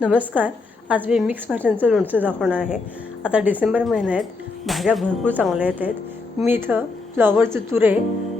नमस्कार. आज मी मिक्स भाज्यांचं लोणचं दाखवणार आहे. आता डिसेंबर महिन्यात भाज्या भरपूर चांगल्या येत आहेत मी इथं फ्लॉवरचे तुरे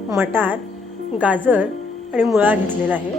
मटार गाजर आणि मुळा घेतलेला आहे.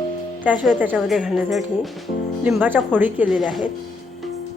त्याशिवाय त्याच्यामध्ये घालण्यासाठी लिंबाच्या फोडी केलेल्या आहेत.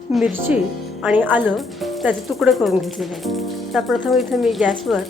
मिरची आणि आलं त्याचे तुकडे करून घेतलेले आहेत. तर प्रथम इथं मी गॅसवर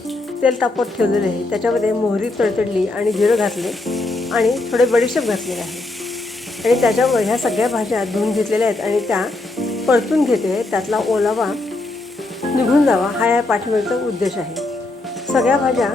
तेल तापत ठेवलेले आहे. त्याच्यामध्ये मोहरी तडतडली आणि जिरं घातले आणि थोडे बडीशेप घातलेले आहे. आणि त्याच्यावर ह्या सगळ्या भाज्या धुवून घेतलेल्या आहेत आणि त्या परतून घेते. त्यातला ओलावा निघून जावा हा या पाठीमागचा उद्देश आहे. सगळ्या भाज्या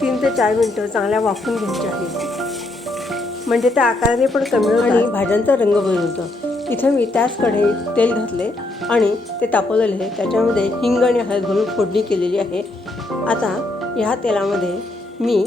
तीन ते चार मिनटं चांगल्या वाफून घ्यायच्या आहेत. म्हणजे त्या आकाराने पण कमी आणि भाज्यांचा रंग बदलतो इथं मी त्याच कढईत तेल घातले आणि ते तापवलेले आहे. त्याच्यामध्ये हिंग आणि हळद घालून फोडणी केलेली आहे. आता ह्या तेलामध्ये मी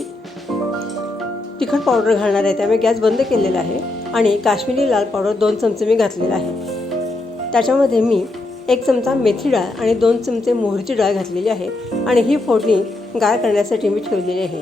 तिखट पावडर घालणार आहे. त्यामुळे गॅस बंद केलेला आहे आणि काश्मीरी लाल पावडर दोन चमचे मी घातलेला आहे. त्याच्यामध्ये मी एक चमचा मेथी डाळ आणि दोन चमचे मोहरीची डाळ घातलेली आहे आणि ही फोडणी गाळ करण्यासाठी मी ठेवलेली आहे.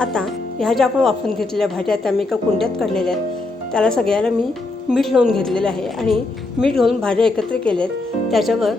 आता ह्या ज्या आपण वाफून घेतलेल्या भाज्या त्या मी एका कुंड्यात काढलेल्या आहेत. त्याला सगळ्याला मी मीठ लावून घेतलेलं आहे आणि मीठ घालून भाज्या एकत्र केल्या आहेत त्याच्यावर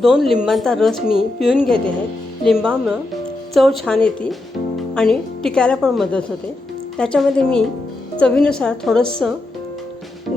दोन लिंबांचा रस मी पिऊन घेते आहे. लिंबामुळं चव छान येते आणि टिकायला पण मदत होते. त्याच्यामध्ये मी चवीनुसार थोडंसं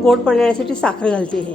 गोड पाण्यासाठी साखर घालते आहे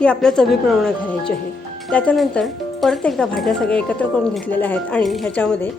ही आपल्या चवीप्रमाणे घालायची आहे. त्याच्यानंतर परत एकदा भाज्या सगळ्या एकत्र करून घेतलेल्या आहेत आणि ह्याच्यामध्ये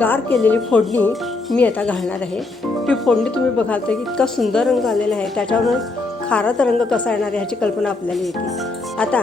गार केलेली फोडणी मी आता घालणार आहे. ती फोडणी तुम्ही बघाल तर इतका सुंदर रंग आलेला आहे. त्याच्यावर खाराचा रंग कसा येणार आहे ह्याची कल्पना आपल्याला येते. आता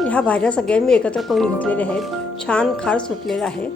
ह्या भाज्या सगळ्या मी एकत्र करून घेतलेल्या आहेत. छान खार सुटलेला आहे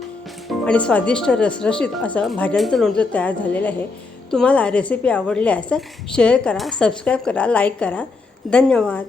आणि स्वादिष्ट रसरशीत असं भाज्यांचं लोणचं तयार झालेलं आहे. तुम्हाला रेसिपी आवडल्यास शेअर करा सबस्क्राईब करा लाईक करा. धन्यवाद.